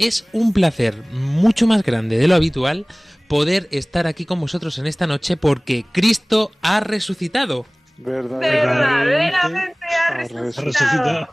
Es un placer mucho más grande de lo habitual poder estar aquí con vosotros en esta noche porque Cristo ha resucitado. Verdaderamente ha resucitado.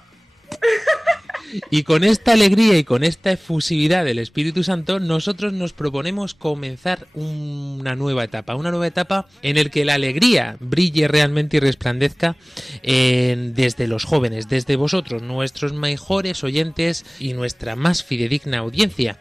Y con esta alegría y con esta efusividad del Espíritu Santo, nosotros nos proponemos comenzar una nueva etapa, una nueva etapa en el que la alegría brille realmente y resplandezca desde los jóvenes, desde vosotros, nuestros mejores oyentes y nuestra más fidedigna audiencia.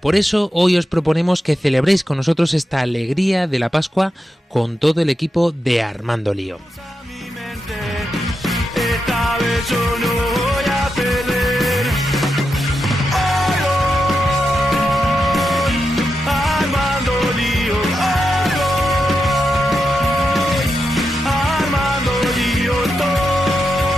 Por eso hoy os proponemos que celebréis con nosotros esta alegría de la Pascua con todo el equipo de Armando Lío.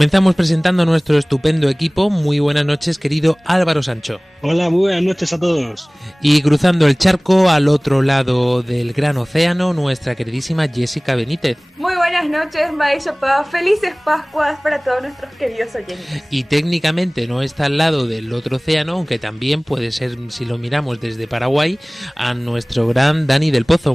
Comenzamos presentando a nuestro estupendo equipo. Muy buenas noches, querido Álvaro Sancho. Hola, muy buenas noches a todos. Y cruzando el charco al otro lado del gran océano, nuestra queridísima Jessica Benítez. Muy buenas noches, Maisha Paz. Felices Pascuas para todos nuestros queridos oyentes. Y técnicamente no está al lado del otro océano, aunque también puede ser, si lo miramos desde Paraguay, a nuestro gran Dani del Pozo.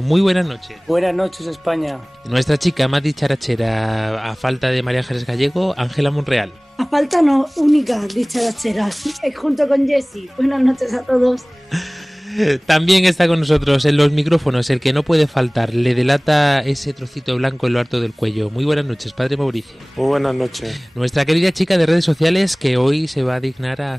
Muy buenas noches. Buenas noches, España. Nuestra chica más dicharachera, a falta de María Ángeles Gallego, Ángela Monreal. A falta no, única dicharacheras, eh, junto con Jessy. Buenas noches a todos. También está con nosotros en los micrófonos el que no puede faltar. Le delata ese trocito blanco en lo alto del cuello. Muy buenas noches, padre Mauricio. Muy buenas noches. Nuestra querida chica de redes sociales que hoy se va a dignar a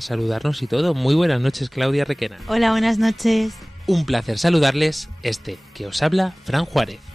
saludarnos y todo. Muy buenas noches, Claudia Requena. Hola, buenas noches. Un placer saludarles. Este que os habla, Fran Juárez.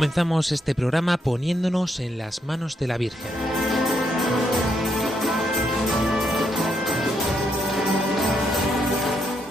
Comenzamos este programa poniéndonos en las manos de la Virgen.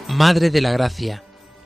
Madre de la Gracia,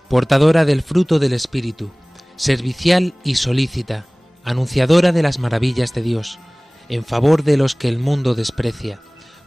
portadora del fruto del Espíritu, servicial y solícita, anunciadora de las maravillas de Dios, en favor de los que el mundo desprecia,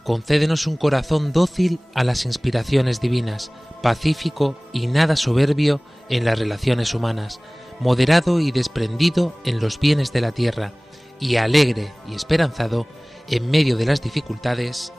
concédenos un corazón dócil a las inspiraciones divinas, pacífico y nada soberbio en las relaciones humanas, moderado y desprendido en los bienes de la tierra, y alegre y esperanzado en medio de las dificultades.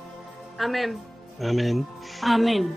Amén. Amén. Amén.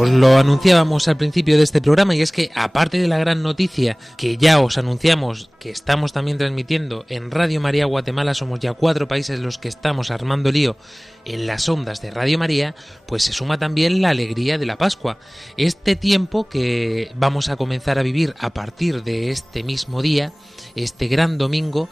Os lo anunciábamos al principio de este programa y es que aparte de la gran noticia que ya os anunciamos que estamos también transmitiendo en Radio María Guatemala, somos ya cuatro países los que estamos armando lío en las ondas de Radio María, pues se suma también la alegría de la Pascua. Este tiempo que vamos a comenzar a vivir a partir de este mismo día, este gran domingo,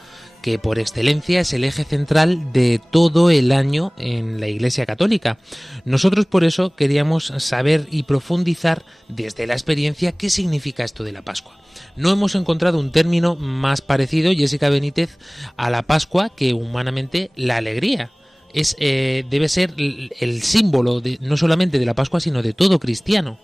que por excelencia es el eje central de todo el año en la Iglesia Católica. Nosotros por eso queríamos saber y profundizar desde la experiencia qué significa esto de la Pascua. No hemos encontrado un término más parecido, Jessica Benítez, a la Pascua que humanamente la alegría. Es, eh, debe ser el, símbolo no solamente de la Pascua, sino de todo cristiano.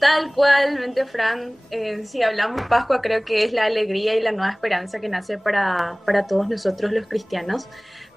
Tal cualmente, Fran, eh, si hablamos Pascua, creo que es la alegría y la nueva esperanza que nace para, para todos nosotros los cristianos.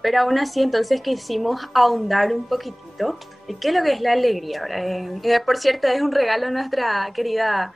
Pero aún así, entonces quisimos ahondar un poquitito qué es lo que es la alegría. Eh, por cierto, es un regalo a nuestra querida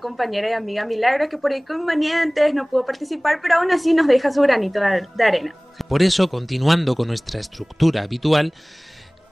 compañera y amiga Milagro, que por inconvenientes no pudo participar, pero aún así nos deja su granito de arena. Por eso, continuando con nuestra estructura habitual,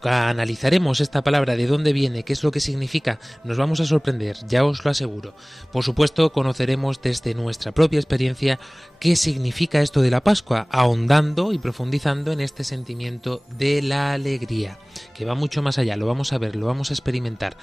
analizaremos esta palabra, de dónde viene, qué es lo que significa, nos vamos a sorprender, ya os lo aseguro. Por supuesto, conoceremos desde nuestra propia experiencia qué significa esto de la Pascua, ahondando y profundizando en este sentimiento de la alegría, que va mucho más allá, lo vamos a ver, lo vamos a experimentar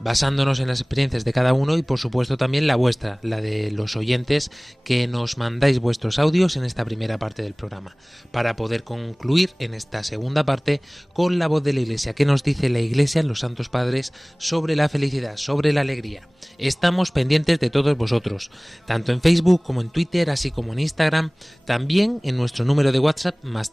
basándonos en las experiencias de cada uno y por supuesto también la vuestra, la de los oyentes que nos mandáis vuestros audios en esta primera parte del programa, para poder concluir en esta segunda parte con la voz de la Iglesia, que nos dice la Iglesia, los Santos Padres, sobre la felicidad, sobre la alegría. Estamos pendientes de todos vosotros, tanto en Facebook como en Twitter, así como en Instagram, también en nuestro número de WhatsApp más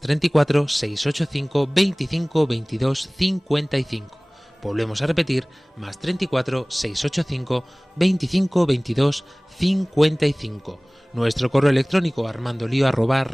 34 685 25 22 55. Volvemos a repetir, más 34 685 25 22 55. Nuestro correo electrónico armandolio arroba.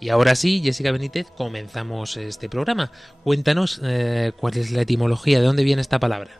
Y ahora sí, Jessica Benítez, comenzamos este programa. Cuéntanos eh, cuál es la etimología, de dónde viene esta palabra.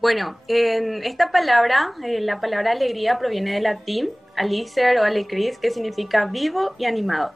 Bueno, en esta palabra, eh, la palabra alegría proviene del latín alicer o alecris, que significa vivo y animado.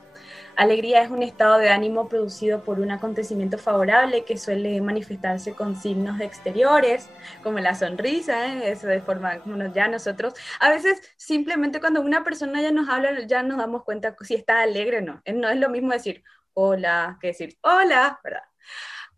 Alegría es un estado de ánimo producido por un acontecimiento favorable que suele manifestarse con signos exteriores, como la sonrisa, ¿eh? eso de forma como ya nosotros. A veces simplemente cuando una persona ya nos habla, ya nos damos cuenta si está alegre o no. No es lo mismo decir hola que decir hola, ¿verdad?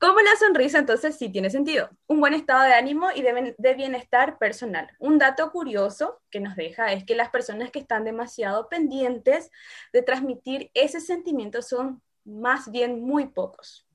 Como la sonrisa, entonces sí tiene sentido. Un buen estado de ánimo y de, bienestar personal. Un dato curioso que nos deja es que las personas que están demasiado pendientes de transmitir ese sentimiento son más bien muy pocos.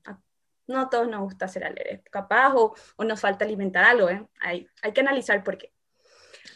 No a todos nos gusta ser alegres, capaz o, o nos falta alimentar algo. ¿eh? Hay, hay, que analizar por qué.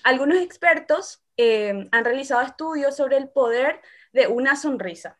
Algunos expertos eh, han realizado estudios sobre el poder de una sonrisa.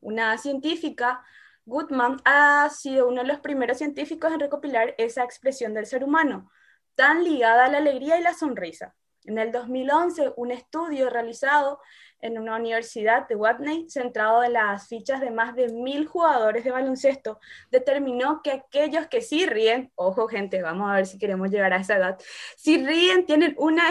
Una científica Goodman ha sido uno de los primeros científicos en recopilar esa expresión del ser humano, tan ligada a la alegría y la sonrisa. En el 2011, un estudio realizado en una universidad de Watney, centrado en las fichas de más de mil jugadores de baloncesto, determinó que aquellos que sí ríen, ojo gente, vamos a ver si queremos llegar a esa edad, si ríen tienen una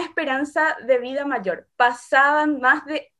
esperanza de vida mayor. Pasaban más de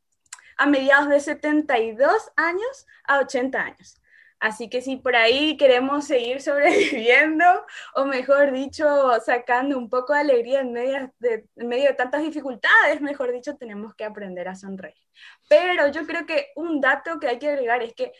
a mediados de 72 años a 80 años. Así que si por ahí queremos seguir sobreviviendo, o mejor dicho, sacando un poco de alegría en medio de, en medio de tantas dificultades, mejor dicho, tenemos que aprender a sonreír. Pero yo creo que un dato que hay que agregar es que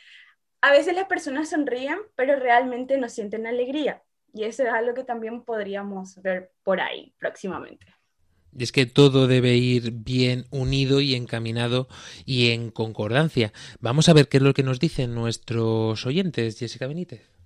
a veces las personas sonríen, pero realmente no sienten alegría. Y eso es algo que también podríamos ver por ahí próximamente. Y es que todo debe ir bien unido y encaminado y en concordancia. Vamos a ver qué es lo que nos dicen nuestros oyentes, Jessica Benítez.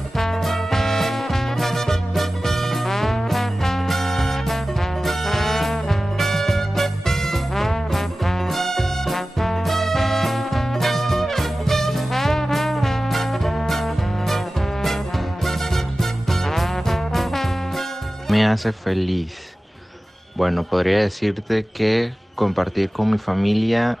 Podría decirte que compartir con mi familia,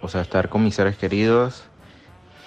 o sea, estar con mis seres queridos,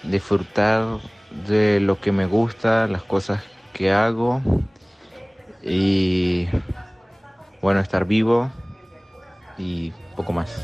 disfrutar de lo que me gusta, las cosas que hago y, bueno, estar vivo y poco más.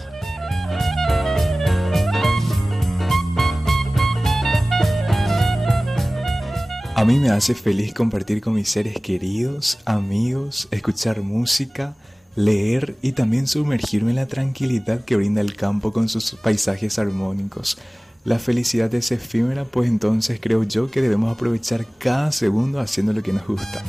A mí me hace feliz compartir con mis seres queridos, amigos, escuchar música, leer y también sumergirme en la tranquilidad que brinda el campo con sus paisajes armónicos. La felicidad es efímera, pues entonces creo yo que debemos aprovechar cada segundo haciendo lo que nos gusta.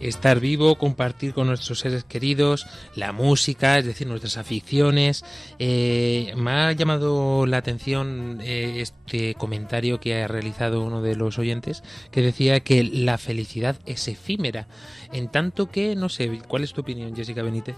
Estar vivo, compartir con nuestros seres queridos, la música, es decir, nuestras aficiones. Eh, me ha llamado la atención eh, este comentario que ha realizado uno de los oyentes que decía que la felicidad es efímera. En tanto que, no sé, ¿cuál es tu opinión, Jessica Benítez?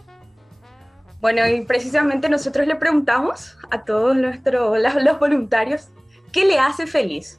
Bueno, y precisamente nosotros le preguntamos a todos nuestros los voluntarios qué le hace feliz.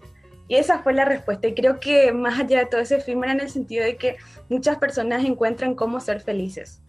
Y esa fue la respuesta. Y creo que más allá de todo ese efímera en el sentido de que muchas personas encuentran cómo ser felices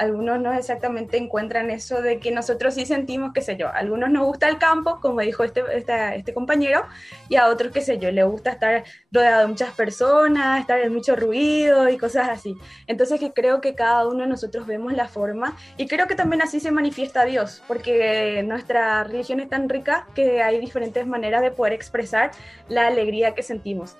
algunos no exactamente encuentran eso de que nosotros sí sentimos, qué sé yo, a algunos nos gusta el campo, como dijo este, este, este compañero, y a otros, qué sé yo, le gusta estar rodeado de muchas personas, estar en mucho ruido y cosas así. Entonces que creo que cada uno de nosotros vemos la forma y creo que también así se manifiesta Dios, porque nuestra religión es tan rica que hay diferentes maneras de poder expresar la alegría que sentimos,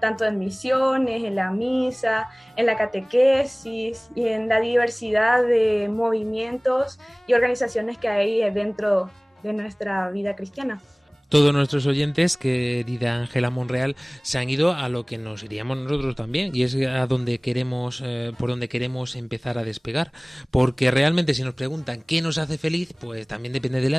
tanto en misiones, en la misa, en la catequesis y en la diversidad de movimientos y organizaciones que hay dentro de nuestra vida cristiana. Todos nuestros oyentes, querida Ángela Monreal, se han ido a lo que nos iríamos nosotros también, y es a donde queremos, eh, por donde queremos empezar a despegar. Porque realmente si nos preguntan qué nos hace feliz, pues también depende de la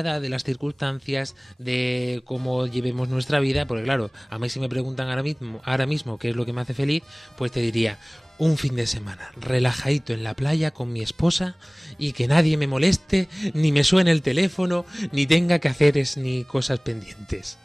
edad, de las circunstancias, de cómo llevemos nuestra vida. Porque claro, a mí si me preguntan ahora mismo, ahora mismo qué es lo que me hace feliz, pues te diría un fin de semana, relajadito en la playa con mi esposa y que nadie me moleste, ni me suene el teléfono, ni tenga que hacer ni cosas pendientes.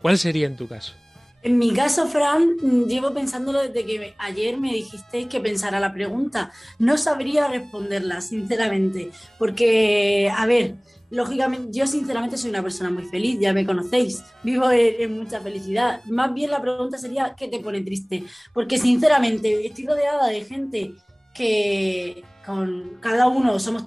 ¿Cuál sería en tu caso? En mi caso, Fran, llevo pensándolo desde que ayer me dijisteis que pensara la pregunta. No sabría responderla, sinceramente, porque, a ver, lógicamente, yo sinceramente soy una persona muy feliz, ya me conocéis, vivo en, mucha felicidad. Más bien la pregunta sería, ¿qué te pone triste? Porque sinceramente estoy rodeada de gente que con cada uno somos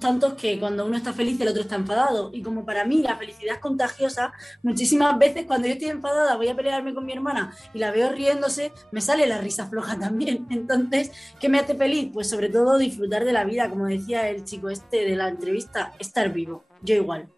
tantos que cuando uno está feliz el otro está enfadado. Y como para mí la felicidad es contagiosa, muchísimas veces cuando yo estoy enfadada voy a pelearme con mi hermana y la veo riéndose, me sale la risa floja también. Entonces, ¿qué me hace feliz? Pues sobre todo disfrutar de la vida, como decía el chico este de la entrevista, estar vivo yo igual.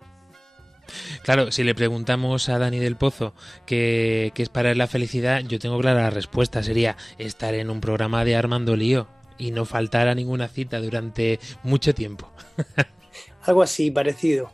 Claro, si le preguntamos a Dani del Pozo qué, es para él la felicidad, yo tengo clara la respuesta, sería estar en un programa de Armando Lío y no faltar a ninguna cita durante mucho tiempo. Algo así, parecido.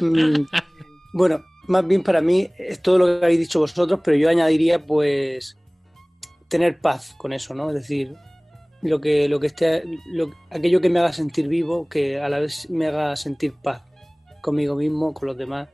Mm, bueno, más bien para mí es todo lo que habéis dicho vosotros, pero yo añadiría pues tener paz con eso, ¿no? Es decir, lo que, lo que esté, aquello que me haga sentir vivo, que a la vez me haga sentir paz conmigo mismo, con los demás.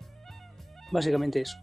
Básicamente eso.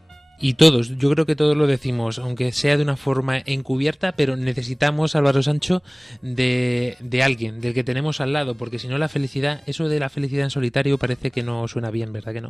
Y todos, yo creo que todos lo decimos, aunque sea de una forma encubierta, pero necesitamos, Álvaro Sancho, de, de alguien, del que tenemos al lado, porque si no la felicidad, eso de la felicidad en solitario parece que no suena bien, ¿verdad que no?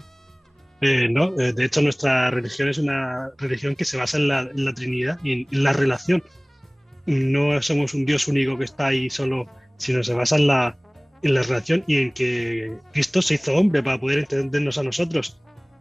Eh, no, eh, de hecho nuestra religión es una religión que se basa en la, Trinidad y en la relación. No somos un Dios único que está ahí solo, sino se basa en la, en la relación y en que Cristo se hizo hombre para poder entendernos a nosotros.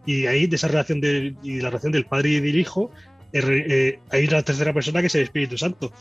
Y ahí, de esa relación de, y de la relación del Padre y del Hijo, eh, eh, hay una tercera persona que es el Espíritu Santo.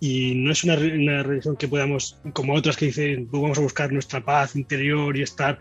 Y no es una, una, religión que podamos, como otras que dicen, pues vamos a buscar nuestra paz interior y estar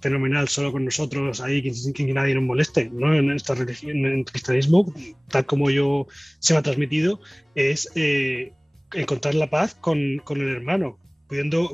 fenomenal solo con nosotros ahí, sin que, nadie nos moleste. ¿no? En esta religión, en el cristianismo, tal como yo se me ha transmitido, es eh, encontrar la paz con, con el hermano, pudiendo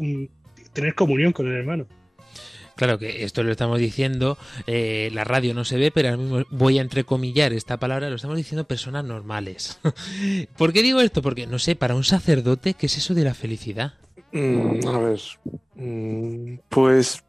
tener comunión con el hermano. Claro que esto lo estamos diciendo, eh, la radio no se ve, pero ahora mismo voy a entrecomillar esta palabra, lo estamos diciendo personas normales. ¿Por qué digo esto? Porque, no sé, para un sacerdote, ¿qué es eso de la felicidad? Mm, a ver, mm, pues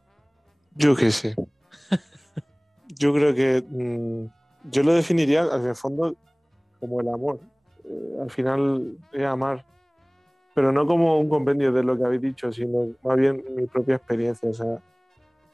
yo qué sé. yo creo que mm, yo lo definiría, al fondo, como el amor. Eh, al final es amar, pero no como un compendio de lo que habéis dicho, sino más bien mi propia experiencia. O sea,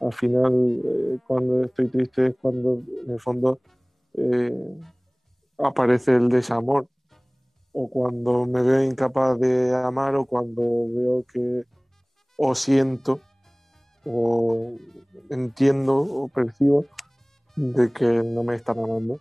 al final, eh, cuando estoy triste es cuando, en el fondo, eh, aparece el desamor. O cuando me veo incapaz de amar, o cuando veo que o siento, o entiendo, o percibo de que no me están amando.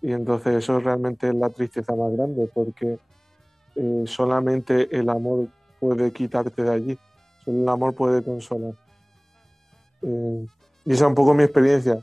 Y entonces eso realmente es la tristeza más grande, porque eh, solamente el amor puede quitarte de allí, solo el amor puede consolar. Eh, y esa es un poco mi experiencia.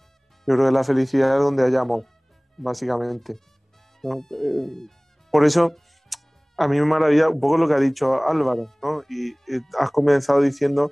Yo creo que la felicidad es donde hay amor, básicamente. ¿no? Eh, por eso, a mí me maravilla un poco lo que ha dicho Álvaro, ¿no? Y eh, has comenzado diciendo,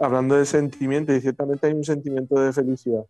hablando de sentimiento, y ciertamente hay un sentimiento de felicidad,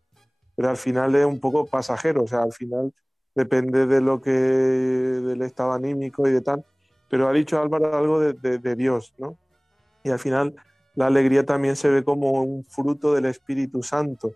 pero al final es un poco pasajero, o sea, al final depende de lo que, del estado anímico y de tal, pero ha dicho Álvaro algo de, de- de Dios, ¿no? Y al final la alegría también se ve como un fruto del Espíritu Santo.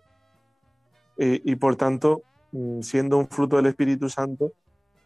Eh, y por tanto, mm, siendo un fruto del Espíritu Santo,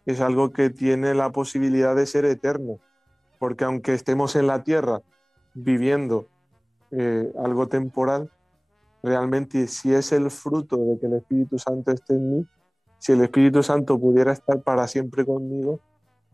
es algo que tiene la posibilidad de ser eterno. Porque aunque estemos en la tierra viviendo eh, algo temporal, realmente si es el fruto de que el Espíritu Santo esté en mí, si el Espíritu Santo pudiera estar para siempre conmigo,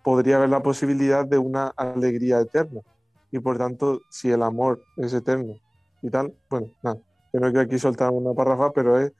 podría haber la posibilidad de una alegría eterna. Y por tanto, si el amor es eterno y tal, bueno, nada, que no quiero aquí soltar una párrafa, pero es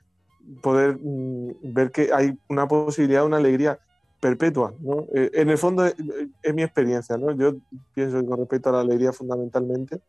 poder mm, ver que hay una posibilidad una alegría perpetua, ¿no? Eh, en el fondo es, es mi experiencia, ¿no? Yo pienso que con respecto a la alegría fundamentalmente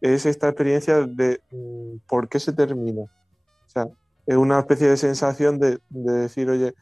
es esta experiencia de mm, por qué se termina. O sea, es una especie de sensación de, de decir, oye,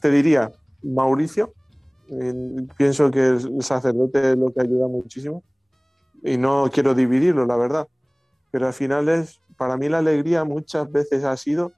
te diría, Mauricio, eh, pienso que el sacerdote es lo que ayuda muchísimo y no quiero dividirlo, la verdad, pero al final es, para mí la alegría muchas veces ha sido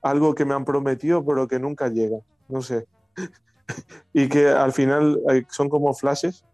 algo que me han prometido pero que nunca llega, no sé. y que al final eh, son como flashes,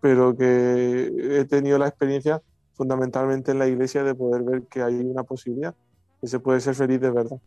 pero que he tenido la experiencia fundamentalmente en la iglesia de poder ver que hay una posibilidad, que se puede ser feliz de verdad.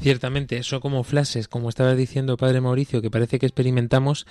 Ciertamente, son como flashes, como estaba diciendo Padre Mauricio, que parece que experimentamos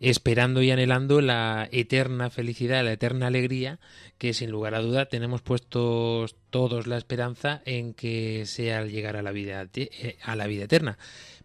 esperando y anhelando la eterna felicidad, la eterna alegría, que sin lugar a duda tenemos puestos todos la esperanza en que sea al llegar a la vida, eh, a la vida eterna.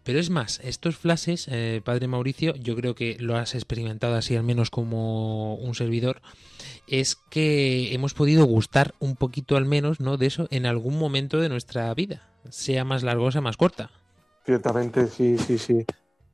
Pero es más, estos flashes, eh, Padre Mauricio, yo creo que lo has experimentado así al menos como un servidor, es que hemos podido gustar un poquito al menos, ¿no? De eso en algún momento de nuestra vida, sea más largo sea más corta. Ciertamente, sí, sí, sí.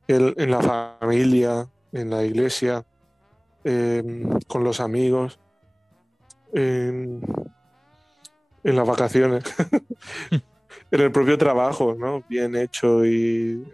En la familia, en la iglesia, eh, con los amigos, en, en las vacaciones, en el propio trabajo, ¿no? Bien hecho y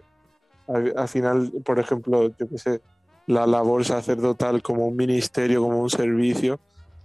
al, al final, por ejemplo, yo qué sé, la labor sacerdotal como un ministerio, como un servicio,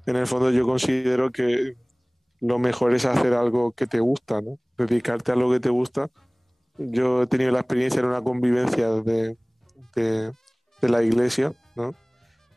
en el fondo yo considero que lo mejor es hacer algo que te gusta, ¿no? Dedicarte a lo que te gusta. Yo he tenido la experiencia en una convivencia de, de, la iglesia, ¿no?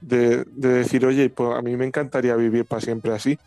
De, de decir, oye, pues a mí me encantaría vivir para siempre así,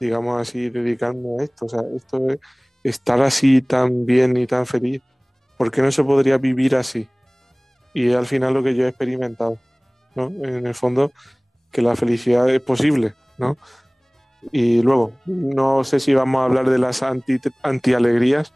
digamos así, dedicarme a esto. O sea, esto es estar así tan bien y tan feliz. ¿Por qué no se podría vivir así? Y es al final lo que yo he experimentado, ¿no? En el fondo, que la felicidad es posible, ¿no? Y luego, no sé si vamos a hablar de las anti, antialegrías,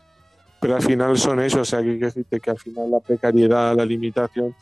pero al final son eso, o sea, que hay que decirte que al final la precariedad, la limitación,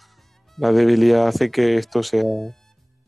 la debilidad hace que esto sea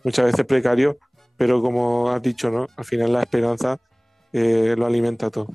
muchas veces precario, pero como has dicho, ¿no? Al final la esperanza eh, lo alimenta todo.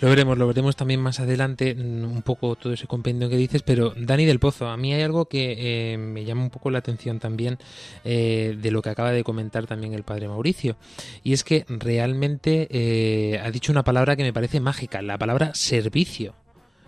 Lo veremos, lo veremos también más adelante, mm, un poco todo ese compendio que dices, pero Dani del Pozo, a mí hay algo que eh, me llama un poco la atención también eh, de lo que acaba de comentar también el padre Mauricio, y es que realmente eh, ha dicho una palabra que me parece mágica, la palabra servicio.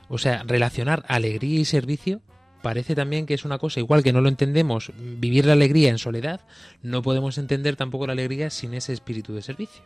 O sea, relacionar alegría y servicio parece también que es una cosa, igual que no lo entendemos, vivir la alegría en soledad, no podemos entender tampoco la alegría sin ese espíritu de servicio.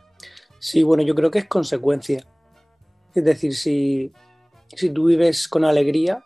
Sí, bueno, yo creo que es consecuencia. Es decir, si, si tú vives con alegría,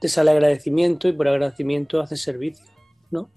te sale agradecimiento y por agradecimiento haces servicio, ¿no?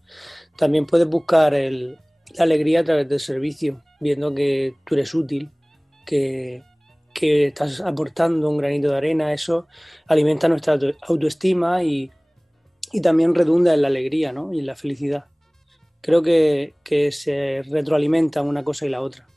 También puedes buscar la alegría a través del servicio, viendo que tú eres útil, que, que estás aportando un granito de arena, eso alimenta nuestra auto- autoestima y, y también redunda en la alegría ¿no? y en la felicidad. Creo que, que se retroalimenta una cosa y la otra.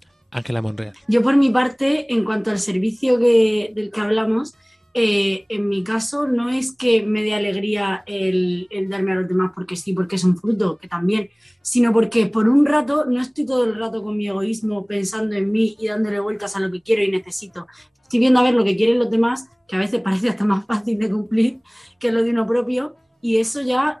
Ángela Monreal. Yo por mi parte, en cuanto al servicio que, del que hablamos, eh, en mi caso no es que me dé alegría el, el, darme a los demás porque sí, porque es un fruto, que también, sino porque por un rato no estoy todo el rato con mi egoísmo pensando en mí y dándole vueltas a lo que quiero y necesito. Estoy viendo a ver lo que quieren los demás, que a veces parece hasta más fácil de cumplir que lo de uno propio, y eso ya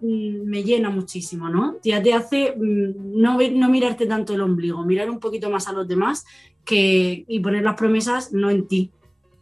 mm, me llena muchísimo, ¿no? Ya te hace mm, no, no mirarte tanto el ombligo, mirar un poquito más a los demás que, y poner las promesas no en ti,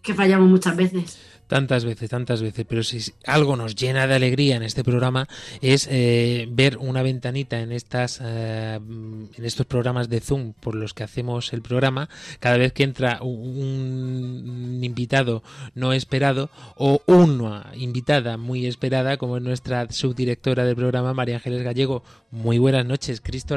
que fallamos muchas veces tantas veces, tantas veces, pero si algo nos llena de alegría en este programa es eh, ver una ventanita en estas eh, en estos programas de Zoom por los que hacemos el programa, cada vez que entra un, invitado no esperado o una invitada muy esperada, como es nuestra subdirectora del programa, María Ángeles Gallego. Muy buenas noches, Cristo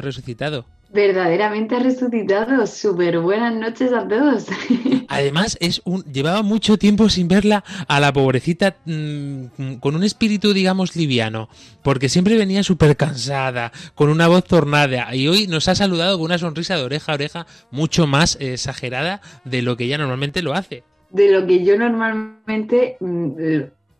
resucitado verdaderamente resucitado. Súper buenas noches a todos. Además, es un, llevaba mucho tiempo sin verla a la pobrecita mmm, con un espíritu, digamos, liviano, porque siempre venía súper cansada, con una voz tornada, y hoy nos ha saludado con una sonrisa de oreja a oreja mucho más exagerada de lo que ella normalmente lo hace. De lo que yo normalmente mmm,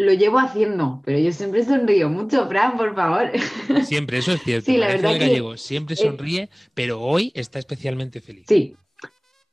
lo llevo haciendo, pero yo siempre sonrío mucho, Fran, por favor. Siempre, eso es cierto. Sí, la verdad que gallego siempre sonríe, pero hoy está especialmente feliz. Sí.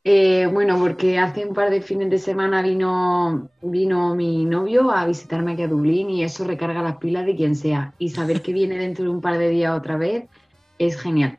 Eh, bueno, porque hace un par de fines de semana vino, vino mi novio a visitarme aquí a Dublín y eso recarga las pilas de quien sea. Y saber que viene dentro de un par de días otra vez es genial.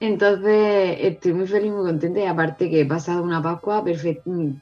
Entonces, estoy muy feliz, muy contenta y aparte que he pasado una Pascua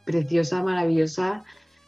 preciosa, maravillosa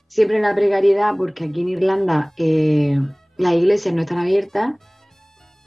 siempre la precariedad, porque aquí en Irlanda eh, las iglesias no están abiertas,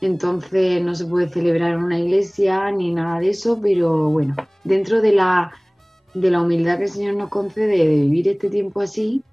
entonces no se puede celebrar en una iglesia ni nada de eso, pero bueno, dentro de la, de la humildad que el Señor nos concede de vivir este tiempo así,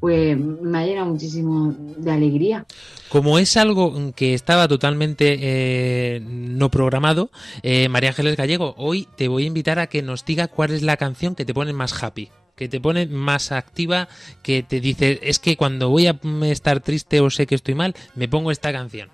pues me llena muchísimo de alegría. Como es algo que estaba totalmente eh, no programado, eh, María Ángeles Gallego, hoy te voy a invitar a que nos diga cuál es la canción que te pone más happy que te pone más activa, que te dice, es que cuando voy a estar triste o sé que estoy mal, me pongo esta canción.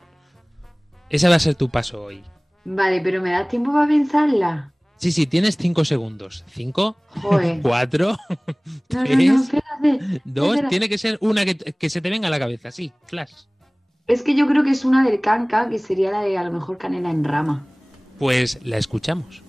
Ese va a ser tu paso hoy. Vale, pero ¿me da tiempo para pensarla? Sí, sí, tienes cinco segundos. Cinco, cuatro, no, tres, no, dos. Tiene que ser una que, que, se te venga a la cabeza, sí, flash. Es que yo creo que es una del canca, que sería la de a lo mejor canela en rama. Pues la escuchamos.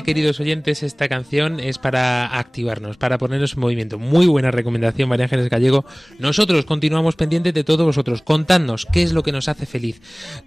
Queridos oyentes, esta canción es para activarnos, para ponernos en movimiento. Muy buena recomendación, María Ángeles Gallego. Nosotros continuamos pendientes de todos vosotros. Contadnos qué es lo que nos hace feliz,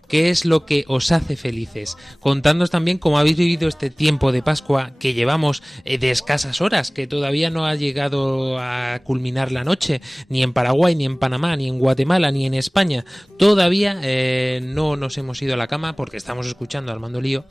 qué es lo que os hace felices. Contadnos también cómo habéis vivido este tiempo de Pascua que llevamos eh, de escasas horas, que todavía no ha llegado a culminar la noche, ni en Paraguay, ni en Panamá, ni en Guatemala, ni en España. Todavía eh, no nos hemos ido a la cama porque estamos escuchando a Armando Lío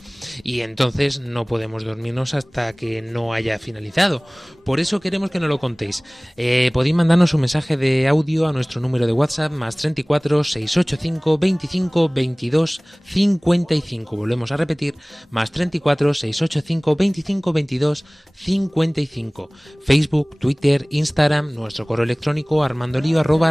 y entonces no podemos dormirnos hasta que no haya finalizado. Por eso queremos que nos lo contéis. Eh, podéis mandarnos un mensaje de audio a nuestro número de WhatsApp más 34 685 25 22 55. Volvemos a repetir, más 34 685 25 22 55. Facebook, Twitter, Instagram, nuestro correo electrónico armandolio arroba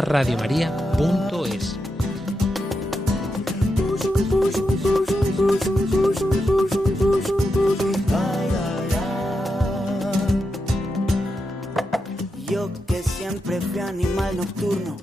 radiomaria.es. animal nocturno,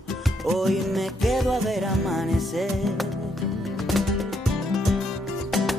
hoy me quedo a ver amanecer.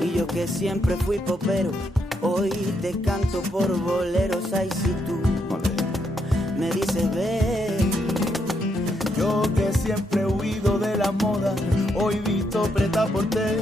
Y yo que siempre fui popero, hoy te canto por boleros. Ay, si tú me dices ven. Yo que siempre he huido de la moda, hoy visto preta por té.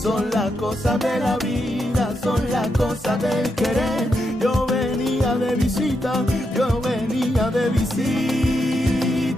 Son las cosas de la vida, son las cosas del querer. Yo venía de visita, yo venía de visita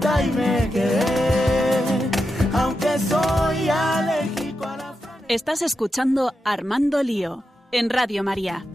y me quedé. Aunque soy alérgico a la Estás escuchando Armando Lío en Radio María.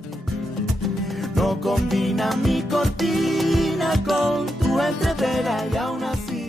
No combina mi cortina con tu entretela y aún así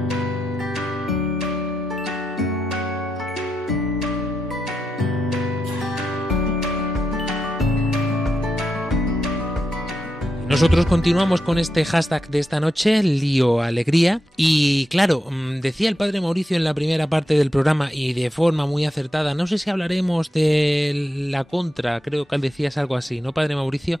Nosotros continuamos con este hashtag de esta noche, lío alegría. Y claro, mm, decía el padre Mauricio en la primera parte del programa y de forma muy acertada, no sé si hablaremos de la contra, creo que decías algo así, ¿no, padre Mauricio?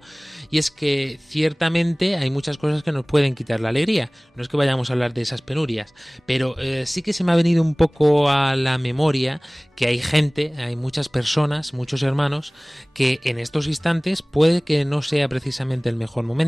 Y es que ciertamente hay muchas cosas que nos pueden quitar la alegría. No es que vayamos a hablar de esas penurias, pero eh, sí que se me ha venido un poco a la memoria que hay gente, hay muchas personas, muchos hermanos, que en estos instantes puede que no sea precisamente el mejor momento.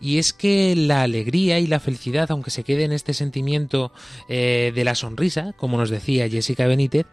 Y es que la alegría y la felicidad, aunque se quede en este sentimiento eh, de la sonrisa, como nos decía Jessica Benítez,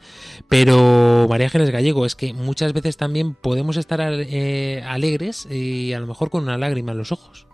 pero María Ángeles Gallego, es que muchas veces también podemos estar eh, alegres y a lo mejor con una lágrima en los ojos.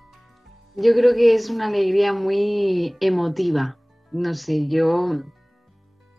Yo creo que es una alegría muy emotiva. No sé, yo.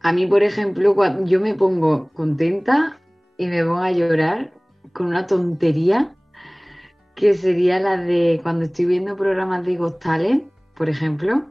A mí, por ejemplo, cuando yo me pongo contenta y me pongo a llorar con una tontería que sería la de cuando estoy viendo programas de Gostales, por ejemplo,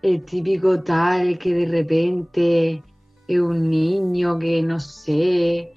el típico tal que de repente es un niño que no sé,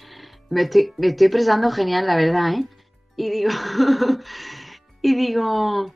me estoy, me estoy expresando genial, la verdad, ¿eh? Y digo, y digo,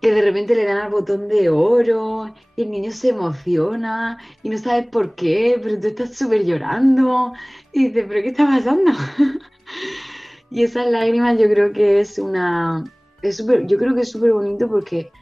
que de repente le dan al botón de oro y el niño se emociona y no sabes por qué, pero tú estás súper llorando y dices, pero ¿qué está pasando? Y esas lágrimas yo creo que es una... Es super, yo creo que es súper bonito porque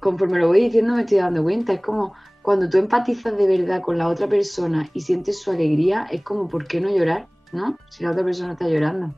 conforme lo voy diciendo me estoy dando cuenta. Es como cuando tú empatizas de verdad con la otra persona y sientes su alegría, es como, ¿por qué no llorar? ¿No? Si la otra persona está llorando.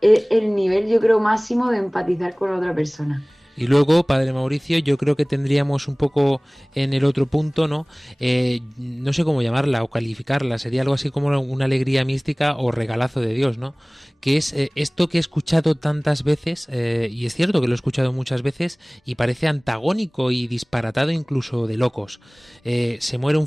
Es el nivel, yo creo, máximo de empatizar con la otra persona. Y luego, Padre Mauricio, yo creo que tendríamos un poco en el otro punto, ¿no? Eh, no sé cómo llamarla o calificarla, sería algo así como una alegría mística o regalazo de Dios, ¿no? Que es eh, esto que he escuchado tantas veces, eh, y es cierto que lo he escuchado muchas veces, y parece antagónico y disparatado incluso de locos. se muere un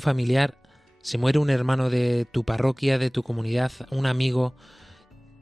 familiar, se muere un hermano de tu parroquia, de tu comunidad, un amigo,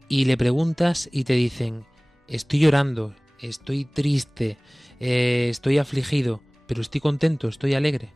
y le preguntas y te dicen, estoy llorando, estoy triste, eh, estoy afligido, pero estoy contento, estoy alegre.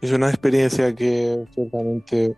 Es una experiencia que ciertamente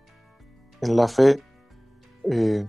en la fe eh,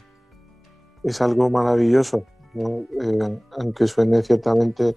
es algo maravilloso, eh, aunque suene ciertamente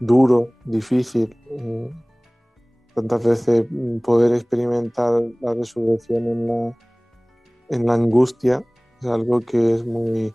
duro, difícil. tantas veces poder experimentar la resurrección en la, en la angustia es algo que es muy,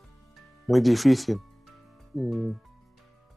muy difícil.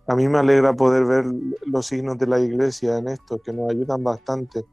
A mí me alegra poder ver los signos de la iglesia en esto, que nos ayudan bastante.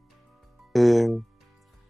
Eh,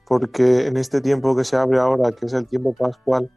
porque en este tiempo que se abre ahora, que es el tiempo pascual,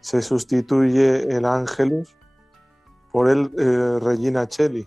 se sustituye el ángelus por el eh, Regina Cheli.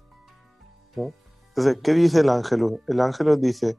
Entonces, ¿qué dice el ángelus? El ángelus dice,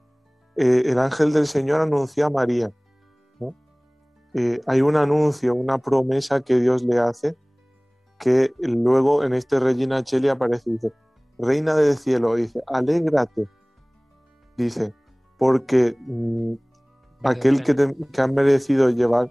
eh, el ángel del Señor anunció a María. hay un anuncio, una promesa que Dios le hace que luego en este Regina Cheli aparece y dice, Reina del cielo, dice, alégrate, dice, porque mm, aquel que, te, ha merecido llevar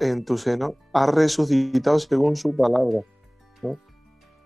en tu seno ha resucitado según su palabra.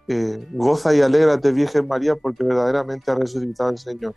Eh, goza y alégrate, Virgen María, porque verdaderamente ha resucitado el Señor.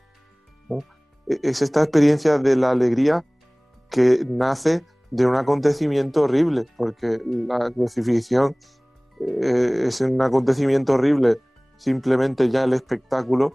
E, es esta experiencia de la alegría que nace de un acontecimiento horrible, porque la crucifixión eh, es un acontecimiento horrible, simplemente ya el espectáculo,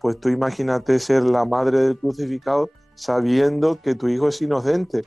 pues tú imagínate ser la madre del crucificado sabiendo que tu hijo es inocente.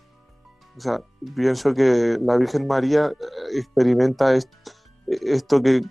O sea, pienso que la Virgen María eh, experimenta esto, que,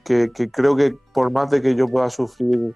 creo que por más de que yo pueda sufrir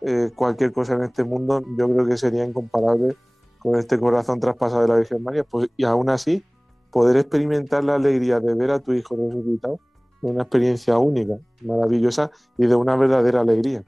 eh, cualquier cosa en este mundo, yo creo que sería incomparable con este corazón traspasado de la Virgen María. Pues, y aún así, poder experimentar la alegría de ver a tu hijo resucitado es una experiencia única, maravillosa y de una verdadera alegría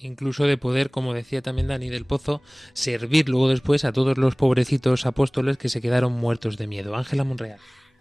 incluso de poder, como decía también Dani del Pozo, servir luego después a todos los pobrecitos apóstoles que se quedaron muertos de miedo. Ángela Monreal.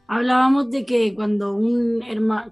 Hablábamos de que cuando un,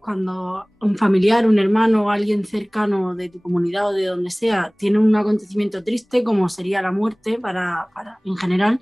cuando un familiar, un hermano o alguien cercano de tu comunidad o de donde sea tiene un acontecimiento triste, como sería la muerte para, en general,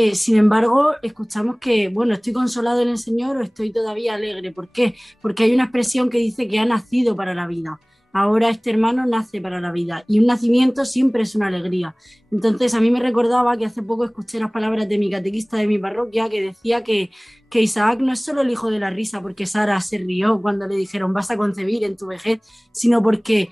eh, sin embargo, escuchamos que, bueno, estoy consolado en el Señor o estoy todavía alegre. ¿Por qué? Porque hay una expresión que dice que ha nacido para la vida ahora este hermano nace para la vida y un nacimiento siempre es una alegría. Entonces a mí me recordaba que hace poco escuché las palabras de mi catequista de mi parroquia que decía que, que Isaac no es solo el hijo de la risa porque Sara se rió cuando le dijeron vas a concebir en tu vejez, sino porque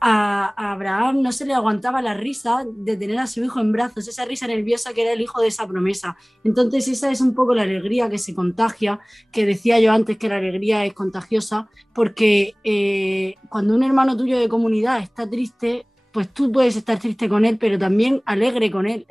a, Abraham no se le aguantaba la risa de tener a su hijo en brazos, esa risa nerviosa que era el hijo de esa promesa. Entonces esa es un poco la alegría que se contagia, que decía yo antes que la alegría es contagiosa, porque eh, cuando un hermano tuyo de comunidad está triste, pues tú puedes estar triste con él, pero también alegre con él,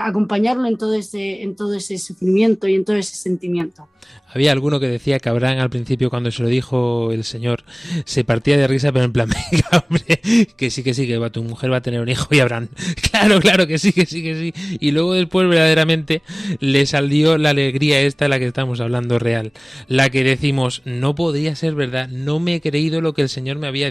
acompañarlo en todo, ese, en todo ese sufrimiento y en todo ese sentimiento. Había alguno que decía que Abraham al principio cuando se lo dijo el Señor se partía de risa, pero en plan, hombre, que sí, que sí, que tu mujer va a tener un hijo y Abraham, claro, claro que sí, que sí, que sí. Y luego después verdaderamente le salió la alegría esta de la que estamos hablando real, la que decimos, no podría ser verdad, no me he creído lo que el Señor me había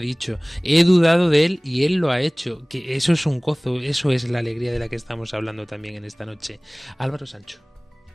dicho, he dudado de él y él lo ha hecho, que eso es un gozo, eso es la alegría de la que estamos hablando también en esta noche. Álvaro Sancho.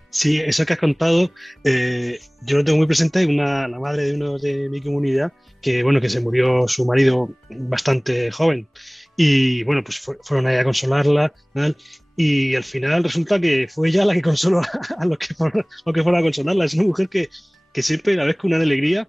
Sí, eso que has contado, eh, yo lo tengo muy presente, una, la madre de uno de mi comunidad, que bueno, que se murió su marido bastante joven. Y bueno, pues fueron ahí a consolarla, y al final resulta que fue ella la que consoló a, los que, fueron, que fueron a consolarla. Es una mujer que, que siempre la ves con una alegría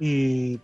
mm,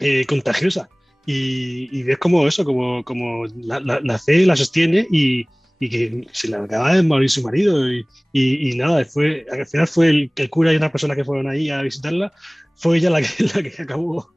eh, contagiosa. Y, y, ves como eso, como, como la, la, la fe la sostiene y, y que se le acaba de morir su marido y, y, nada, fue, al final fue el, el cura y una persona que fueron ahí a visitarla, fue ella la que, la que acabó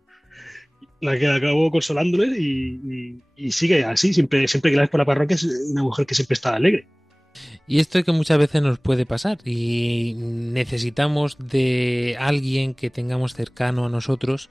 la que acabó consolándole y, y, sigue así, siempre, siempre que la ves por la parroquia es una mujer que siempre está alegre. Y esto es que muchas veces nos puede pasar y necesitamos de alguien que tengamos cercano a nosotros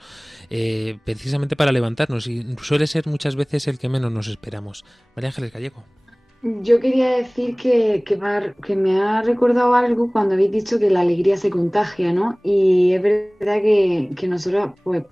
eh, precisamente para levantarnos y suele ser muchas veces el que menos nos esperamos. María Ángeles Gallego. Yo quería decir que, que, me ha recordado algo cuando habéis dicho que la alegría se contagia, ¿no? Y es verdad que, nosotros, pues,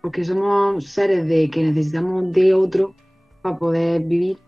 porque somos seres de que necesitamos de otro para poder vivir,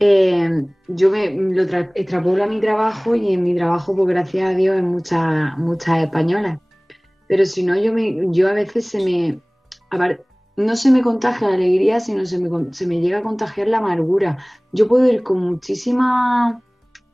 eh, yo me lo extrapolo a mi trabajo y en mi trabajo, pues gracias a Dios, en muchas, muchas españolas. Pero si no, yo, me, yo a veces se me no se me contagia la alegría, sino se me, se me llega a contagiar la amargura. Yo puedo ir con muchísima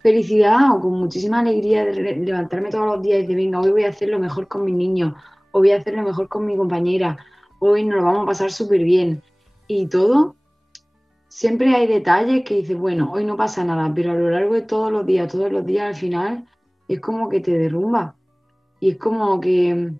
felicidad o con muchísima alegría de levantarme todos los días y decir, venga, hoy voy a hacer lo mejor con mi niño, hoy voy a hacer lo mejor con mi compañera, hoy nos lo vamos a pasar súper bien. Y todo, siempre hay detalles que dices, bueno, hoy no pasa nada, pero a lo largo de todos los días, todos los días al final, es como que te derrumba. Y es como que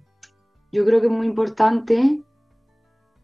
yo creo que es muy importante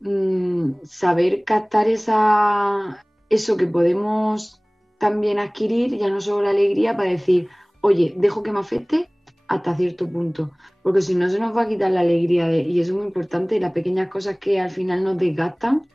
Mm, saber captar esa, eso que podemos también adquirir, ya no solo la alegría, para decir, oye, dejo que me afecte hasta cierto punto, porque si no se nos va a quitar la alegría de, y eso es muy importante, las pequeñas cosas que al final nos desgastan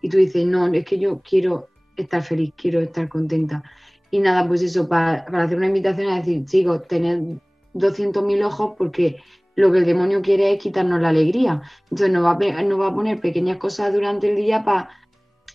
y tú dices, no, es que yo quiero estar feliz, quiero estar contenta. Y nada, pues eso, para, hacer una invitación a decir, chicos, tener 200.000 ojos porque lo que el demonio quiere es quitarnos la alegría. Entonces nos va a, va a poner pequeñas cosas durante el día para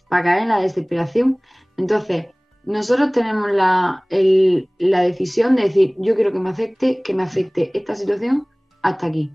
caer en la desesperación. Entonces, nosotros tenemos la, la decisión de decir, yo quiero que me afecte, que me afecte esta situación hasta aquí.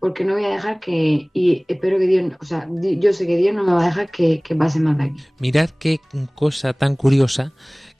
Porque no voy a dejar que, y espero que Dios, o sea, yo sé que Dios no me va a dejar que, que pase más de aquí. Mirad qué cosa tan curiosa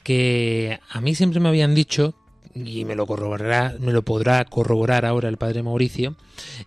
que a mí siempre me habían dicho y me lo corroborará, me lo podrá corroborar ahora el padre Mauricio,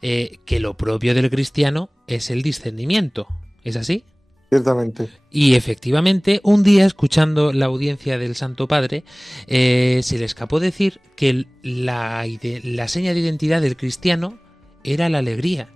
eh, que lo propio del cristiano es el discernimiento. ¿Es así? Ciertamente. Y efectivamente, un día, escuchando la audiencia del Santo Padre, eh, se le escapó decir que la, la seña de identidad del cristiano era la alegría.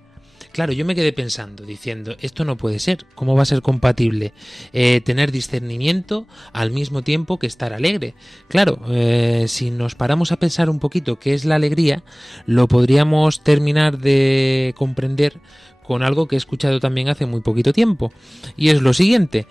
Claro, yo me quedé pensando, diciendo, esto no puede ser, ¿cómo va a ser compatible eh, tener discernimiento al mismo tiempo que estar alegre? Claro, eh, si nos paramos a pensar un poquito qué es la alegría, lo podríamos terminar de comprender con algo que he escuchado también hace muy poquito tiempo. Y es lo siguiente,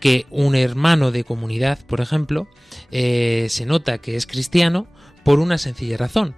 que un hermano de comunidad, por ejemplo, eh, se nota que es cristiano por una sencilla razón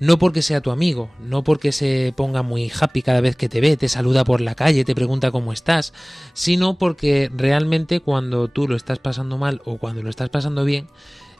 no porque sea tu amigo, no porque se ponga muy happy cada vez que te ve, te saluda por la calle, te pregunta cómo estás, sino porque realmente cuando tú lo estás pasando mal o cuando lo estás pasando bien,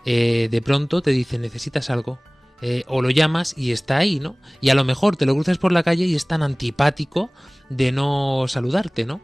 eh, de pronto te dice necesitas algo. Eh, o lo llamas y está ahí, ¿no? Y a lo mejor te lo cruzas por la calle y es tan antipático de no saludarte, ¿no?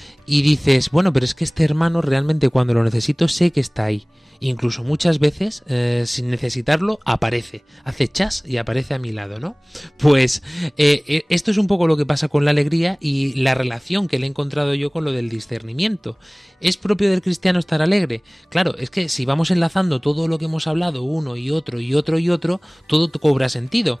Y dices, bueno, pero es que este hermano realmente cuando lo necesito sé que está ahí incluso muchas veces, eh, sin necesitarlo, aparece, hace chas y aparece a mi lado, ¿no? Pues eh, eh, esto es un poco lo que pasa con la alegría y la relación que le he encontrado yo con lo del discernimiento. ¿Es propio del cristiano estar alegre? Claro, es que si vamos enlazando todo lo que hemos hablado uno y otro y otro y otro, todo cobra sentido.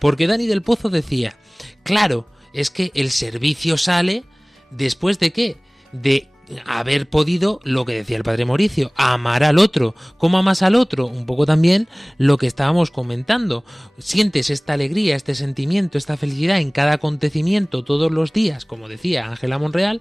Porque Dani del Pozo decía, claro, es que el servicio sale después de qué? De haber podido, lo que decía el padre Mauricio, amar al otro. ¿Cómo amas al otro? Un poco también lo que estábamos comentando. Sientes esta alegría, este sentimiento, esta felicidad en cada acontecimiento todos los días, como decía Ángela Monreal,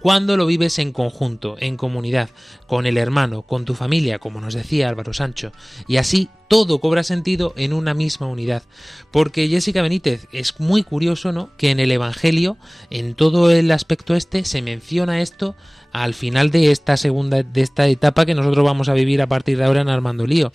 cuando lo vives en conjunto, en comunidad, con el hermano, con tu familia, como nos decía Álvaro Sancho. Y así todo cobra sentido en una misma unidad. Porque Jessica Benítez es muy curioso, ¿no? Que en el Evangelio, en todo el aspecto este, se menciona esto al final de esta segunda, de esta etapa que nosotros vamos a vivir a partir de ahora en Armando Lío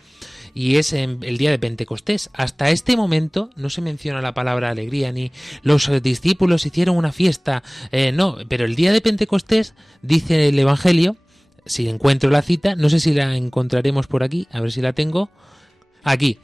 y es en el día de Pentecostés. Hasta este momento no se menciona la palabra alegría, ni los discípulos hicieron una fiesta, eh, no, pero el día de Pentecostés dice el Evangelio, si encuentro la cita, no sé si la encontraremos por aquí, a ver si la tengo, aquí.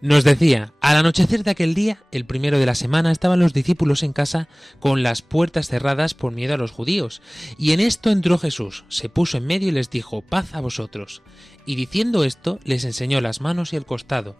Nos decía, al anochecer de aquel día, el primero de la semana, estaban los discípulos en casa con las puertas cerradas por miedo a los judíos. Y en esto entró Jesús, se puso en medio y les dijo, paz a vosotros. Y diciendo esto, les enseñó las manos y el costado.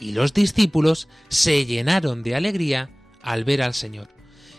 Y los discípulos se llenaron de alegría al ver al Señor.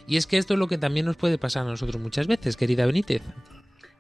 Y es que esto es lo que también nos puede pasar a nosotros muchas veces, querida Benítez.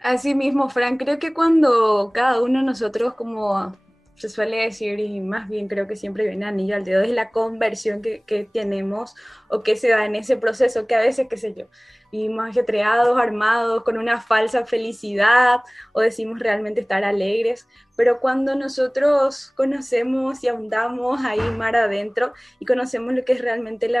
Así mismo, Frank, creo que cuando cada uno de nosotros como se suele decir, y más bien creo que siempre viene anillo al dedo, es la conversión que, que, tenemos o que se da en ese proceso, que a veces, qué sé yo, vivimos ajetreados, armados, con una falsa felicidad, o decimos realmente estar alegres, pero cuando nosotros conocemos y ahondamos ahí mar adentro y conocemos lo que es realmente la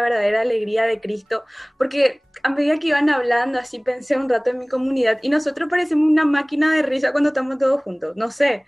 verdadera alegría de Cristo, porque a medida que iban hablando, así pensé un rato en mi comunidad, y nosotros parecemos una máquina de risa cuando estamos todos juntos, no sé,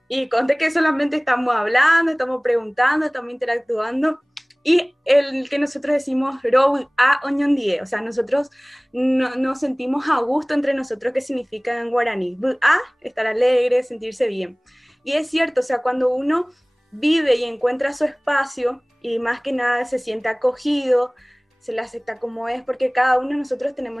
y conté que solamente estamos hablando, estamos preguntando, estamos interactuando. Y el que nosotros decimos row a die, o sea, nosotros no, nos sentimos a gusto entre nosotros, que significa en guaraní. A, estar alegre, sentirse bien. Y es cierto, o sea, cuando uno vive y encuentra su espacio y más que nada se siente acogido, se le acepta como es, porque cada uno de nosotros tenemos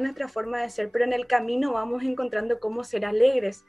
nuestra forma de ser, pero en el camino vamos encontrando cómo ser alegres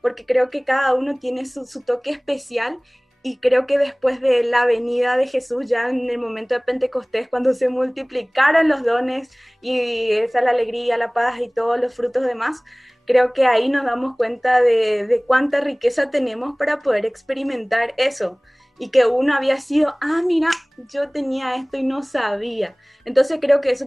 porque creo que cada uno tiene su, toque especial y creo que después de la venida de Jesús, ya en el momento de Pentecostés, cuando se multiplicaron los dones y esa la alegría, la paz y todos los frutos demás, creo que ahí nos damos cuenta de, de cuánta riqueza tenemos para poder experimentar eso y que uno había sido, ah, mira, yo tenía esto y no sabía. Entonces creo que eso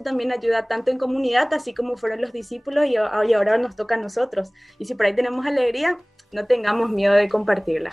también ayuda tanto en comunidad, así como fueron los discípulos y, ahora nos toca a nosotros. Y si por ahí tenemos alegría, no tengamos miedo de compartirla.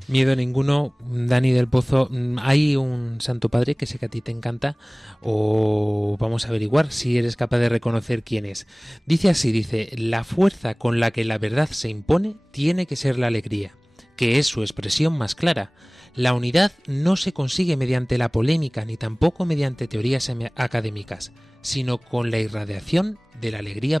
Miedo ninguno, Dani del Pozo. Hay un Santo Padre que sé que a ti te encanta, o vamos a averiguar si eres capaz de reconocer quién es. Dice así: dice, la fuerza con la que la verdad se impone tiene que ser la alegría, que es su expresión más clara. La unidad no se consigue mediante la polémica ni tampoco mediante teorías académicas, sino con la irradiación de la alegría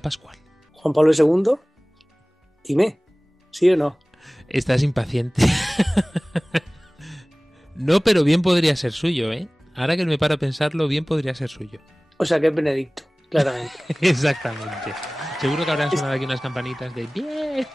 pascual. Juan Pablo II, dime, ¿sí o no? Estás impaciente. no, pero bien podría ser suyo, ¿eh? Ahora que me paro a pensarlo, bien podría ser suyo. O sea que es Benedicto. claramente. Exactamente. Seguro que habrán sonado aquí unas campanitas de bien.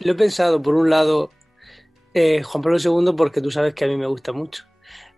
Lo he pensado, por un lado, eh, Juan Pablo II, porque tú sabes que a mí me gusta mucho.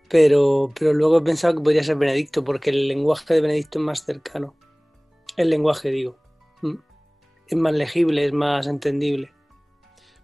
Pero, pero luego he pensado que podría ser Benedicto, porque el lenguaje de Benedicto es más cercano. El lenguaje, digo. Mm. Es más legible, es más entendible.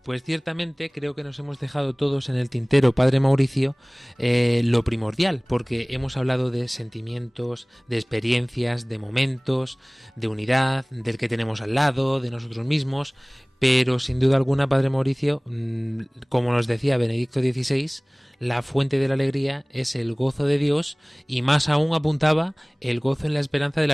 Pues ciertamente creo que nos hemos dejado todos en el tintero, Padre Mauricio, eh, lo primordial, porque hemos hablado de sentimientos, de experiencias, de momentos, de unidad, del que tenemos al lado, de nosotros mismos, pero sin duda alguna, Padre Mauricio, mm, como nos decía Benedicto XVI, la fuente de la alegría es el gozo de Dios y más aún apuntaba el gozo en la esperanza de la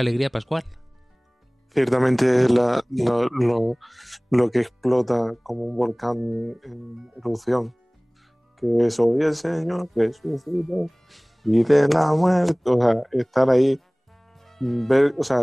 alegría pascual. Ciertamente la, lo, lo, que explota como un volcán en erupción, que es hoy el Señor resucitó y de la muerte, o sea, estar ahí, ver, o sea,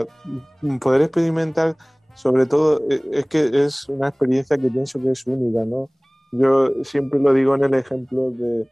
poder experimentar, sobre todo, e, es que es una experiencia que pienso que es única, ¿no? Yo siempre lo digo en el ejemplo de,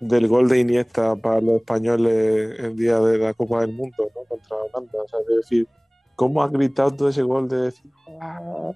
del gol de Iniesta para los españoles el día de la Copa del Mundo, ¿no? Contra Holanda, o sea, es decir, cómo ha gritado todo ese gol de decir, ah",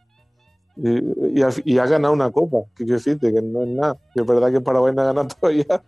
y, ha, ganado una copa, que quiero decirte, que no es nada, es verdad que Paraguay no ha ganado todavía,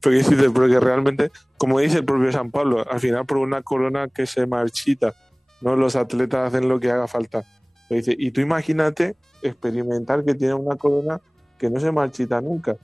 pero, decirte, pero que realmente, como dice el propio San Pablo, al final por una corona que se marchita, ¿no? Los atletas hacen lo que haga falta. dice, y tú imagínate experimentar que tiene una corona que no se marchita nunca,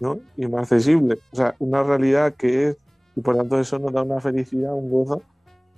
¿no? Y más accesible. O sea, una realidad que es, y por tanto eso nos da una felicidad, un gozo,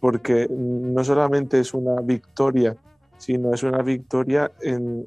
porque no solamente es una victoria, sino es una victoria en,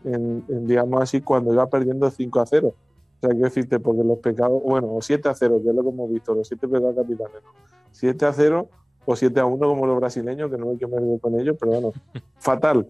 digamos así, cuando iba perdiendo 5 a 0. O sea, quiero decirte, porque los pecados, bueno, o 7 a 0, que es lo que hemos visto, los 7 pecados capitales, 7 a 0 o 7 a 1 como los brasileños, que no hay que me con ellos, pero bueno, fatal.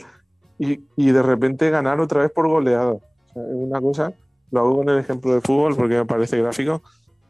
Y, y, de repente ganar otra vez por goleada. O sea, es una cosa, lo hago con el ejemplo de fútbol porque me parece gráfico,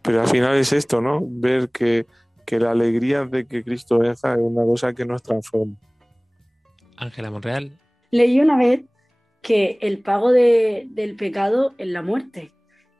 pero al final es esto, ¿no? Ver que que la alegría de que Cristo venza es una cosa que nos transforma. Ángela Monreal. Leí una vez que el pago del pecado es la muerte.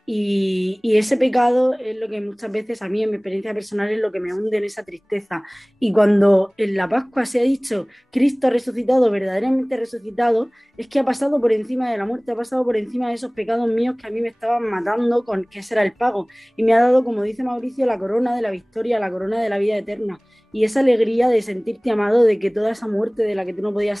Y, ese pecado es lo que muchas veces a mí, en mi experiencia personal, es lo que me hunde en esa tristeza. Y cuando en la Pascua se ha dicho Cristo ha resucitado, verdaderamente resucitado, es que ha pasado por encima de la muerte, ha pasado por encima de esos pecados míos que a mí me estaban matando, con que ese era el pago. Y me ha dado, como dice Mauricio, la corona de la victoria, la corona de la vida eterna. Y esa alegría de sentirte amado, de que toda esa muerte de la que tú no podías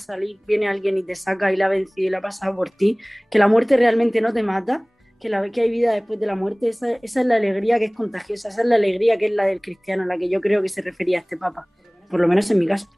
salir, viene alguien y te saca y la ha vencido y la ha pasado por ti, que la muerte realmente no te mata que, la, que hay vida después de la muerte, esa, esa, es la alegría que es contagiosa, esa es la alegría que es la del cristiano, la que yo creo que se refería a este Papa, por lo menos en mi caso.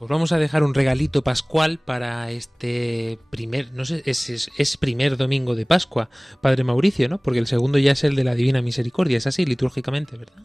Os vamos a dejar un regalito pascual para este primer, no sé, es, es, primer domingo de Pascua, Padre Mauricio, ¿no? Porque el segundo ya es el de la Divina Misericordia, es así litúrgicamente, ¿verdad?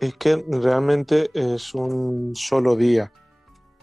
Es que realmente es un solo día.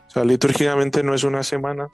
O sea, litúrgicamente no es una semana,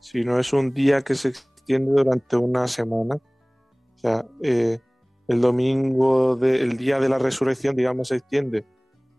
sino es un día que se extiende durante una semana sea, eh, el domingo, el día de la resurrección, digamos, se extiende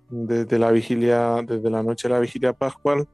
desde la vigilia, desde la noche de la vigilia pascual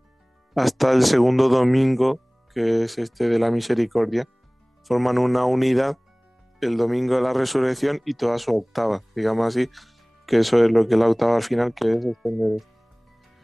hasta el segundo domingo, que es este de la misericordia. Forman una unidad el domingo de la resurrección y toda su octava, digamos así, que eso es lo que la octava al final, que es extender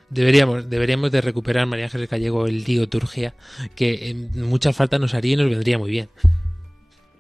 Deberíamos, deberíamos de recuperar María Ángeles Gallego el Turgia, que en muchas faltas nos haría y nos vendría muy bien.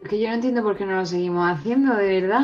Que yo no entiendo por qué no lo seguimos haciendo, de verdad.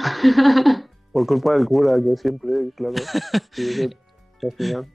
Por culpa del cura, que siempre, claro. al final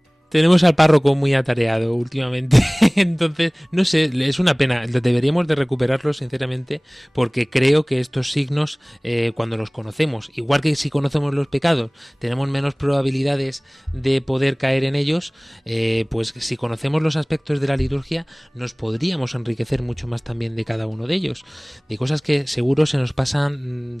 tenemos al párroco muy atareado últimamente. Entonces, no sé, es una pena. Deberíamos de recuperarlo, sinceramente, porque creo que estos signos, eh, cuando los conocemos, igual que si conocemos los pecados, tenemos menos probabilidades de poder caer en ellos, eh, pues si conocemos los aspectos de la liturgia, nos podríamos enriquecer mucho más también de cada uno de ellos. De cosas que seguro se nos pasan mm,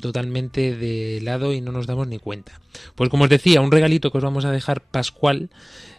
totalmente de lado y no nos damos ni cuenta. Pues como os decía, un regalito que os vamos a dejar pascual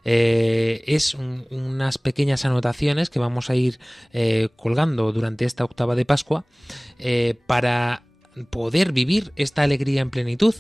eh, es unas pequeñas anotaciones que vamos a ir eh, colgando durante esta octava de Pascua eh, para poder vivir esta alegría en plenitud.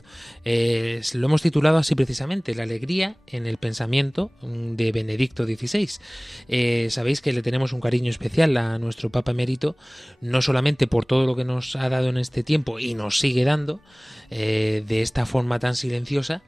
lo hemos titulado así precisamente, la alegría en el pensamiento de Benedicto XVI. sabéis que le tenemos un cariño especial a nuestro Papa Emérito, no solamente por todo lo que nos ha dado en este tiempo y nos sigue dando, de esta forma tan silenciosa,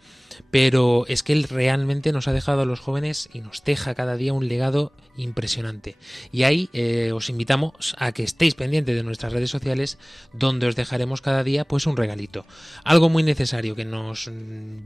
pero es que él realmente nos ha dejado a los jóvenes y nos deja cada día un legado impresionante. Y ahí eh, os invitamos a que estéis pendientes de nuestras redes sociales, donde os dejaremos cada día pues un regalito. Algo muy necesario que nos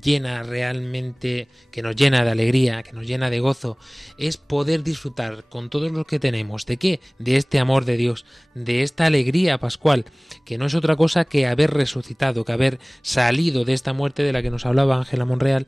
llena realmente, que nos llena de alegría, que nos llena de gozo, es poder disfrutar con todos los que tenemos. ¿De qué? De este amor de Dios, de esta alegría pascual, que no es otra cosa que haber resucitado, que haber salido de esta muerte de la que nos hablaba Ángela Monreal,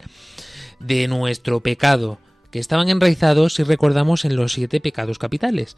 de nuestro pecado, que estaban enraizados, si recordamos, en los siete pecados capitales.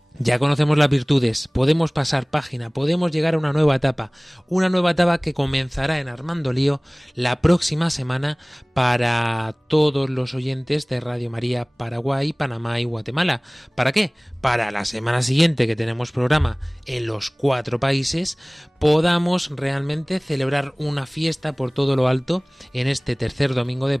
Ya conocemos las virtudes, podemos pasar página, podemos llegar a una nueva etapa, una nueva etapa que comenzará en Armando Lío la próxima semana para todos los oyentes de Radio María Paraguay, Panamá y Guatemala. ¿Para qué? Para la semana siguiente que tenemos programa en los cuatro países, podamos realmente celebrar una fiesta por todo lo alto en este tercer domingo de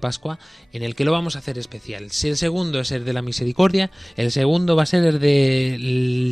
Pascua en el que lo vamos a hacer especial. Si el segundo es el de la misericordia, el segundo va a ser el de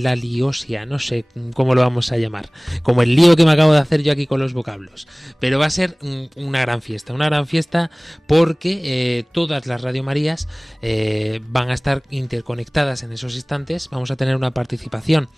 la liosia, no sé cómo lo vamos a llamar, como el lío que me acabo de hacer yo aquí con los vocablos. Pero va a ser una gran fiesta, una gran fiesta porque eh, todas las Radio Marías eh, van a estar interconectadas en esos instantes, vamos a tener una participación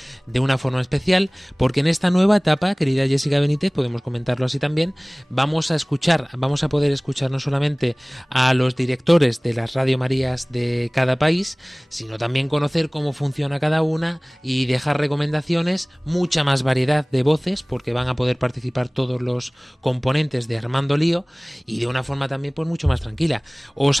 de una forma especial, porque en esta nueva etapa, querida Jessica Benítez, podemos comentarlo así también, vamos a escuchar, vamos a poder escuchar no solamente a los directores de las Radio Marías de cada país, sino también conocer cómo funciona cada una y dejar recomendaciones, mucha más variedad de voces, porque van a poder participar todos los componentes de Armando Lío y de una forma también pues mucho más tranquila. Os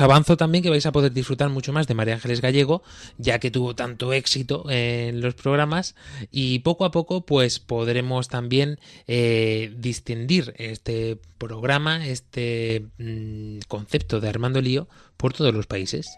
avanzo también que vais a poder disfrutar mucho más de María Ángeles Gallego, ya que tuvo tanto éxito en los programas y poco a poco pues podremos también eh, distinguir este programa, este mm, concepto de Armando Lío por todos los países.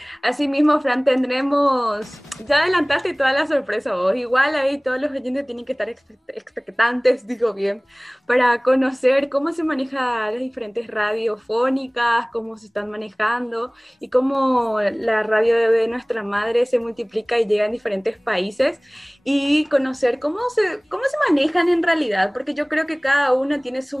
Asimismo, Fran, tendremos, ya adelantaste toda la sorpresa vos, igual ahí todos los oyentes tienen que estar expectantes, digo bien, para conocer cómo se manejan las diferentes radiofónicas, cómo se están manejando y cómo la radio de nuestra madre se multiplica y llega en diferentes países. Y conocer cómo se, cómo se manejan en realidad, porque yo creo que cada uno tiene su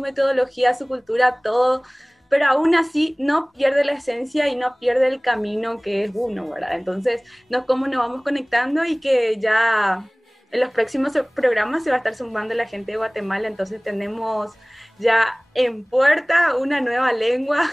metodología, su cultura, todo pero aún así no pierde la esencia y no pierde el camino que es uno, ¿verdad? Entonces, no cómo nos vamos conectando y que ya en los próximos programas se va a estar sumando la gente de Guatemala, entonces tenemos ya en puerta una nueva lengua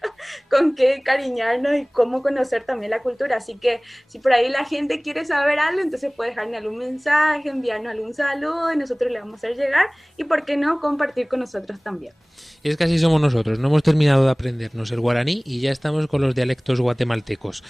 con qué cariñarnos y cómo conocer también la cultura. Así que si por ahí la gente quiere saber algo, entonces puede dejarme algún mensaje, enviarnos algún saludo y nosotros le vamos a hacer llegar y por qué no compartir con nosotros también. Y es que así somos nosotros, no hemos terminado de aprendernos el guaraní y ya estamos con los dialectos guatemaltecos.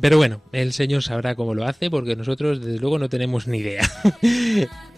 Pero bueno, el Señor sabrá cómo lo hace porque nosotros desde luego no tenemos ni idea.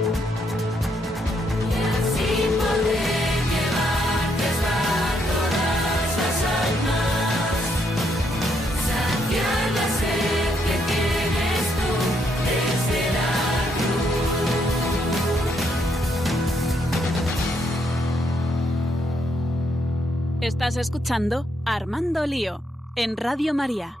Estás escuchando Armando Lío en Radio María.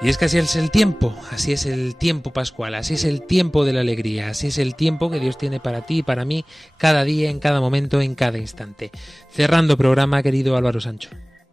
Y es que así es el tiempo, así es el tiempo pascual, así es el tiempo de la alegría, así es el tiempo que Dios tiene para ti y para mí cada día, en cada momento, en cada instante. Cerrando programa, querido Álvaro Sancho.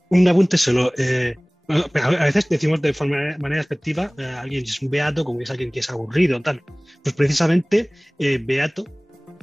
Un apunte solo. eh, bueno, a veces decimos de forma, manera despectiva, eh, alguien es un beato como que es alguien que es aburrido, tal. Pues precisamente eh, beato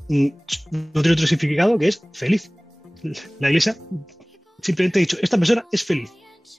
mm, no tiene otro significado que es feliz. La iglesia simplemente ha dicho, esta persona es feliz.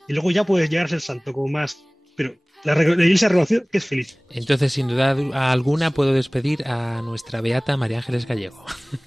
Y luego ya puedes llegar a ser santo, como más. Pero la, la iglesia ha reconocido que es feliz. Entonces, sin duda alguna, puedo despedir a nuestra beata María Ángeles Gallego.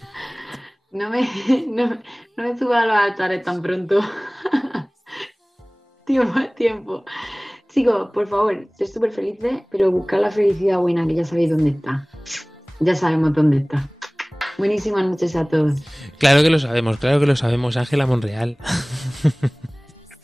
No me, no, no me suba a los altares tan pronto. Tiempo a tiempo. Chicos, por favor, ser súper felices, pero buscar la felicidad buena, que ya sabéis dónde está. Ya sabemos dónde está. Buenísimas noches a todos. Claro que lo sabemos, claro que lo sabemos, Ángela Monreal.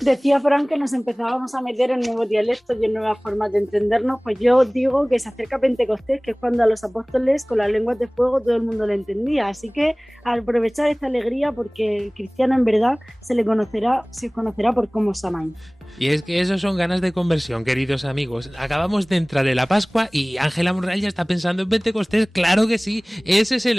Decía Fran que nos empezábamos a meter en nuevos dialectos y en nuevas formas de entendernos, pues yo digo que se acerca Pentecostés, que es cuando a los apóstoles con las lenguas de fuego todo el mundo le entendía. Así que aprovechar esta alegría, porque el cristiano en verdad se le conocerá, se conocerá por cómo os amáis. Y es que eso son ganas de conversión, queridos amigos. Acabamos de entrar en la Pascua y Ángela Monreal ya está pensando en Pentecostés. Claro que sí, ese es el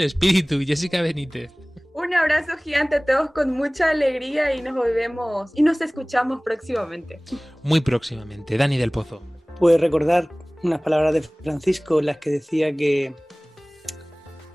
espíritu, Jessica Benítez. Un abrazo gigante a todos con mucha alegría y nos volvemos y nos escuchamos próximamente. Muy próximamente, Dani del Pozo. Pues recordar unas palabras de Francisco en las que decía que,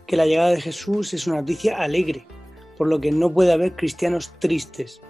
que la llegada de Jesús es una noticia alegre, por lo que no puede haber cristianos tristes.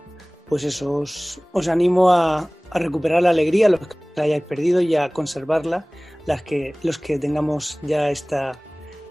Pues eso, os, os animo a, a recuperar la alegría, los que la hayáis perdido, y a conservarla, las que, los que tengamos ya esta,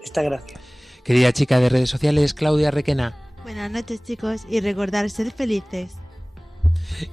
esta gracia. Querida chica de redes sociales, Claudia Requena. Buenas noches chicos y recordar ser felices.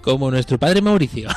Como nuestro padre Mauricio.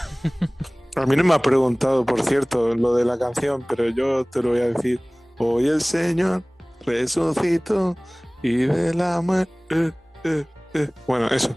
A mí no me ha preguntado, por cierto, lo de la canción, pero yo te lo voy a decir. Hoy el Señor resucitó y de la muerte. eh, eh, eh. Bueno, eso.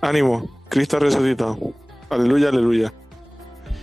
Ánimo, Cristo ha resucitado. Aleluya, aleluya.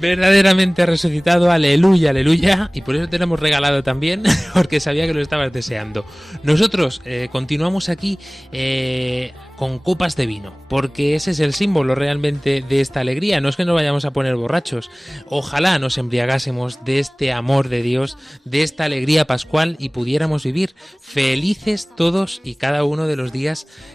Verdaderamente resucitado, aleluya, aleluya. Y por eso te lo hemos regalado también, porque sabía que lo estabas deseando. Nosotros eh, continuamos aquí eh, con copas de vino, porque ese es el símbolo realmente de esta alegría. No es que nos vayamos a poner borrachos. Ojalá nos embriagásemos de este amor de Dios, de esta alegría pascual y pudiéramos vivir felices todos y cada uno de los días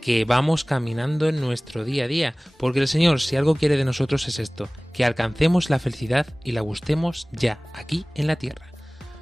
que vamos caminando en nuestro día a día. Porque el Señor, si algo quiere de nosotros es esto, que alcancemos la felicidad y la gustemos ya, aquí en la tierra.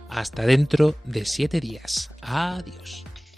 Hasta dentro de siete días. Adiós.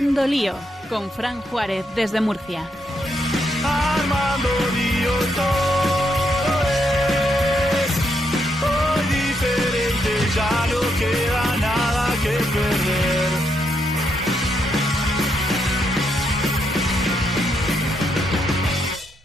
Armando Lío, con Fran Juárez desde Murcia.